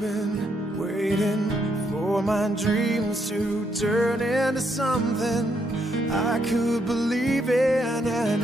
been waiting for my dreams to turn into something I could believe in and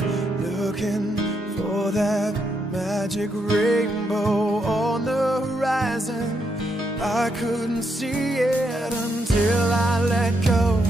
looking for that magic rainbow on the horizon. I couldn't see it until I let go,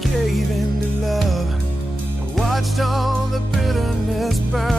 gave in to love, and watched all the bitterness burn.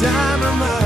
time of my